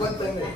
Ganda na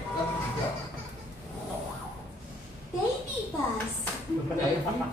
Baby bus. Baby bus.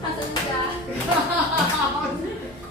Asan ka?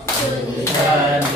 Asan ka?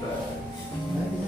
But.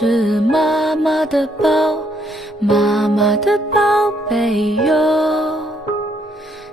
是妈妈的宝妈妈的宝贝哟。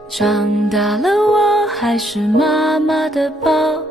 长大了我还是妈妈的宝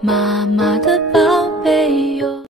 妈妈的宝贝哟。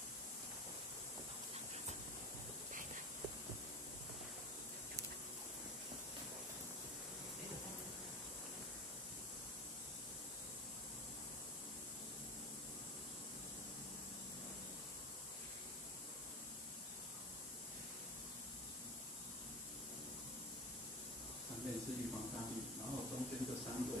是玉皇大帝，然后中间这三对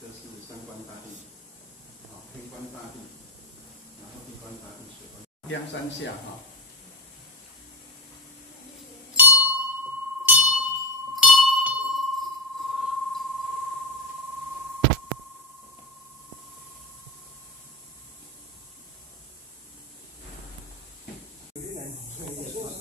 就是三官大帝，啊天官大帝，然后地官大帝、水官。两三下哈。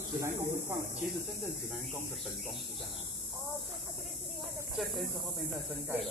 指南宫放，其实真正指南宫的本宫是在哪？哦，这边是后面再分盖的，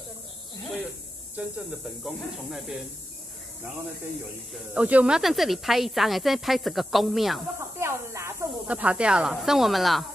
所以真正的本宫是从那边，然后那边有一个。我觉得我们要在这里拍一张哎，在拍整个宫庙。都跑掉了啦，剩我们。都跑掉了，剩我们了。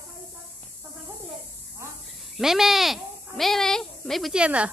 妹妹，妹妹，没不见了。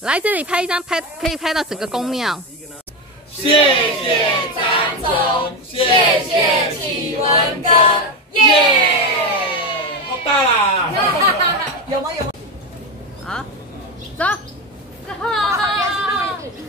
来这里拍一张，拍可以拍到整个宫庙。谢谢张总，谢谢启文哥，耶！好大啦！有吗？有吗？好，走。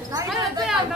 还有这样的。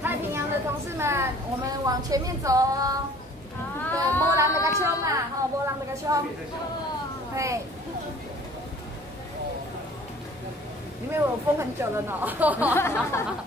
太平洋的同事们，我们往前面走哦。对，波浪那个冲啊，哈，波浪那个冲。对。因为我封很久了呢。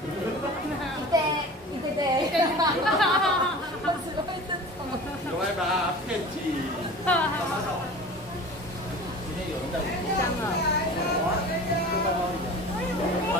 一对，一对对。赶快把它骗起。今天有人在我香了。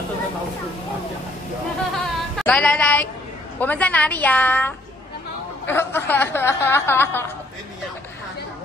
来来来，我们在哪里呀？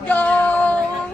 哟，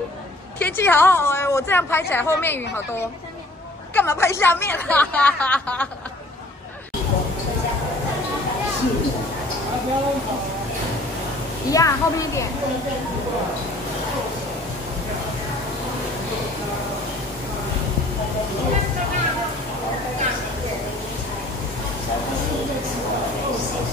天气好好哎，我这样拍起来后面云好多，干嘛拍下面啊？一样，后面一点。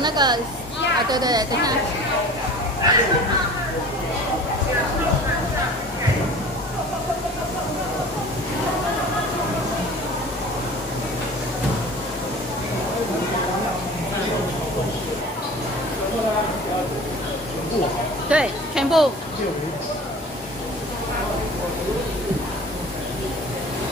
那个，啊，对对对，等一下。对，全部。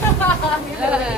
哈哈哈，对对。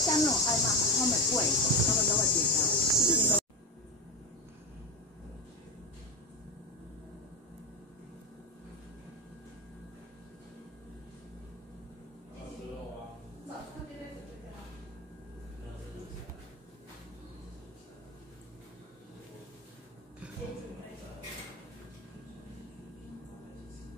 像那种爱骂，他们会，他们都会检查。自己都